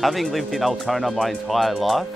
Having lived in Altona my entire life,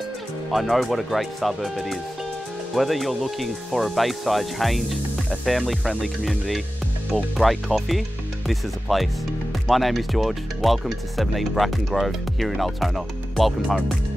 I know what a great suburb it is. Whether you're looking for a bayside change, a family-friendly community, or great coffee, this is the place. My name is George. Welcome to 17 Bracken Grove here in Altona. Welcome home.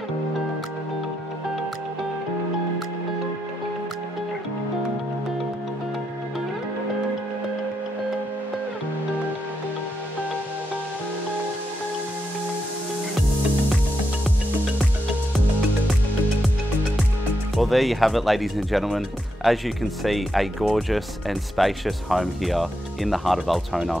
Well, there you have it, ladies and gentlemen. As you can see, a gorgeous and spacious home here in the heart of Altona.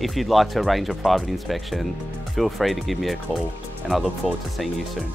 If you'd like to arrange a private inspection, feel free to give me a call and I look forward to seeing you soon.